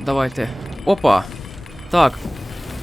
Давайте. Опа. Так.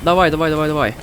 Давай, давай, давай, давай.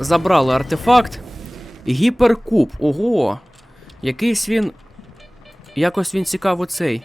Забрали артефакт. Гіперкуб. Ого. Якийсь він. Якось він цікаво цей.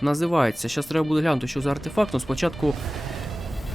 Називається. Щас треба буде глянути, що за артефакт, ну спочатку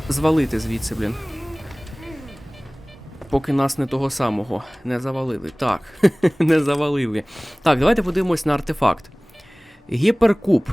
звалити звідси, блін. Поки нас не того самого не завалили. Так, не завалили. Так, давайте подивимось на артефакт. Гіперкуб.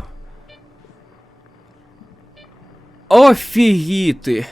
Офігіти!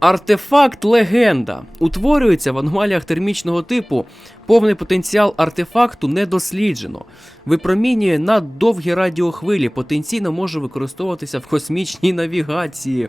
Артефакт легенда. Утворюється в аномаліях термічного типу. Повний потенціал артефакту не досліджено. Випромінює наддовгі радіохвилі, потенційно може використовуватися в космічній навігації.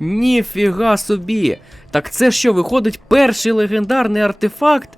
Ніфіга собі! Так це що, виходить перший легендарний артефакт?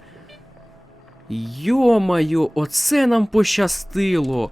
Йо-майо, оце нам пощастило.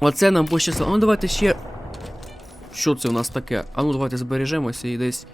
Оце нам пощастило. Ну давайте ще. Що це у нас таке? А ну давайте збережемося і десь